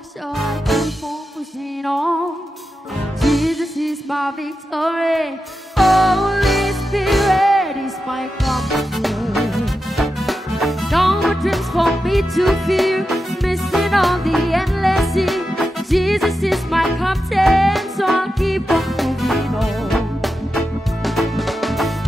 pressure I keep on pushing on Jesus is my victory. Holy Spirit is my comfort. No more dreams for me to fear. Missing on the endless sea. Jesus is my captain So I'll keep on moving on.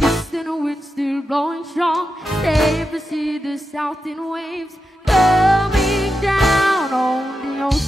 Eastern wind still blowing strong. Safe see the southern waves Coming down on the ocean.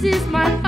this is my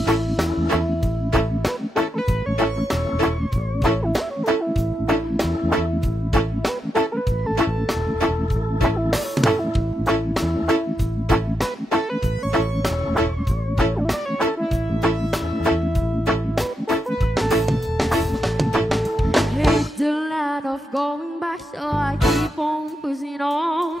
long back, so I keep on pushing on.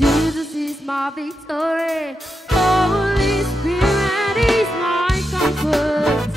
Jesus is my victory. Holy Spirit is my comfort.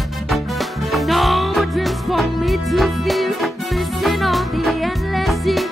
No more dreams for me to fear. Missing on the endless sea.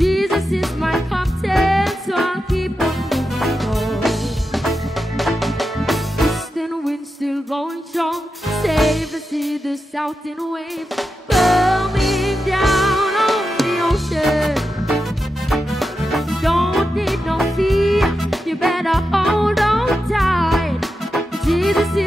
Jesus is my captain, so I'll keep on moving on. Eastern wind still blowing strong. Save the sea, the south and wave. Burn down. dizer.